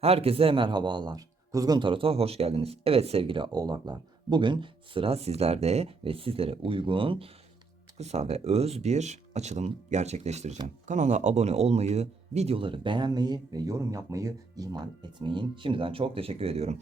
Herkese merhabalar. Kuzgun Tarot'a hoş geldiniz. Evet sevgili oğlaklar. Bugün sıra sizlerde ve sizlere uygun kısa ve öz bir açılım gerçekleştireceğim. Kanala abone olmayı, videoları beğenmeyi ve yorum yapmayı ihmal etmeyin. Şimdiden çok teşekkür ediyorum.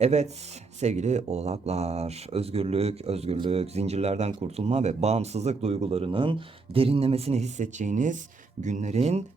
Evet sevgili oğlaklar, özgürlük, özgürlük, zincirlerden kurtulma ve bağımsızlık duygularının derinlemesini hissedeceğiniz günlerin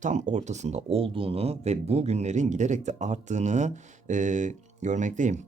tam ortasında olduğunu ve bu günlerin giderek de arttığını e, görmekteyim.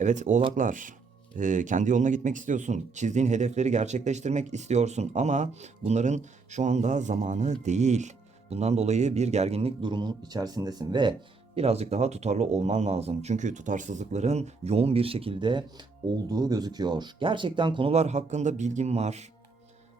Evet oğlaklar, e, kendi yoluna gitmek istiyorsun. Çizdiğin hedefleri gerçekleştirmek istiyorsun ama bunların şu anda zamanı değil. Bundan dolayı bir gerginlik durumu içerisindesin ve birazcık daha tutarlı olman lazım. Çünkü tutarsızlıkların yoğun bir şekilde olduğu gözüküyor. Gerçekten konular hakkında bilgin var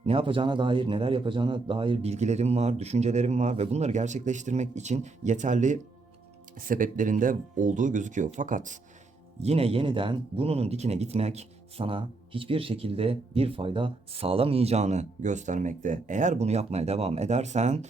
ne yapacağına dair, neler yapacağına dair bilgilerim var, düşüncelerim var ve bunları gerçekleştirmek için yeterli sebeplerinde olduğu gözüküyor. Fakat yine yeniden burnunun dikine gitmek sana hiçbir şekilde bir fayda sağlamayacağını göstermekte. Eğer bunu yapmaya devam edersen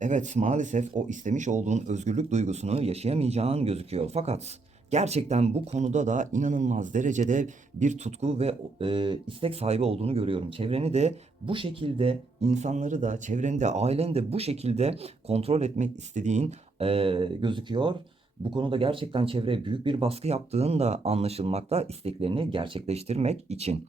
evet maalesef o istemiş olduğun özgürlük duygusunu yaşayamayacağın gözüküyor. Fakat gerçekten bu konuda da inanılmaz derecede bir tutku ve e, istek sahibi olduğunu görüyorum. Çevreni de bu şekilde insanları da çevreni de aileni de bu şekilde kontrol etmek istediğin e, gözüküyor. Bu konuda gerçekten çevreye büyük bir baskı yaptığın da anlaşılmakta isteklerini gerçekleştirmek için.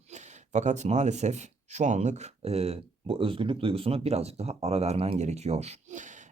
Fakat maalesef şu anlık e, bu özgürlük duygusunu birazcık daha ara vermen gerekiyor.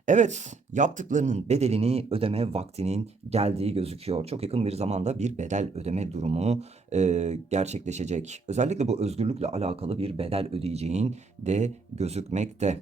Evet, yaptıklarının bedelini ödeme vaktinin geldiği gözüküyor. Çok yakın bir zamanda bir bedel ödeme durumu e, gerçekleşecek. Özellikle bu özgürlükle alakalı bir bedel ödeyeceğin de gözükmekte.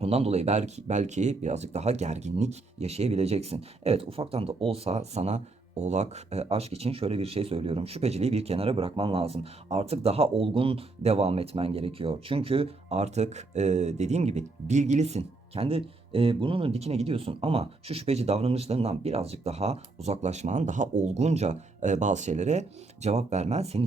Ondan dolayı belki belki birazcık daha gerginlik yaşayabileceksin. Evet, ufaktan da olsa sana Oğlak e, aşk için şöyle bir şey söylüyorum. Şüpheciliği bir kenara bırakman lazım. Artık daha olgun devam etmen gerekiyor. Çünkü artık e, dediğim gibi bilgilisin. Kendi e, burnunun dikine gidiyorsun ama şu şüpheci davranışlarından birazcık daha uzaklaşman, daha olgunca e, bazı şeylere cevap vermen senin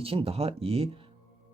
için daha iyi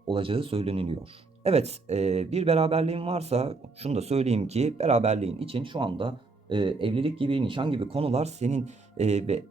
olacağı söyleniliyor. Evet, e, bir beraberliğin varsa şunu da söyleyeyim ki beraberliğin için şu anda e, evlilik gibi, nişan gibi konular senin e, ve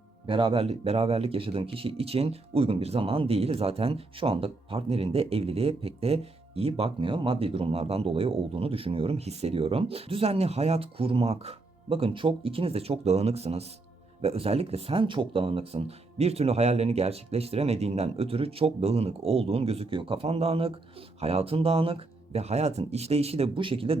beraberlik beraberlik yaşadığın kişi için uygun bir zaman değil. Zaten şu anda partnerin de evliliğe pek de iyi bakmıyor. Maddi durumlardan dolayı olduğunu düşünüyorum, hissediyorum. Düzenli hayat kurmak. Bakın çok ikiniz de çok dağınıksınız. Ve özellikle sen çok dağınıksın. Bir türlü hayallerini gerçekleştiremediğinden ötürü çok dağınık olduğun gözüküyor. Kafan dağınık, hayatın dağınık ve hayatın işleyişi de bu şekilde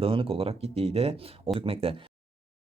dağınık olarak gittiği de gözükmekte.